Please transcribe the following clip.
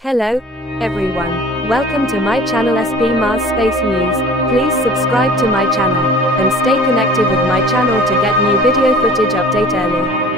Hello, everyone. Welcome to my channel SB Mars Space News. Please subscribe to my channel and stay connected with my channel to get new video footage update early.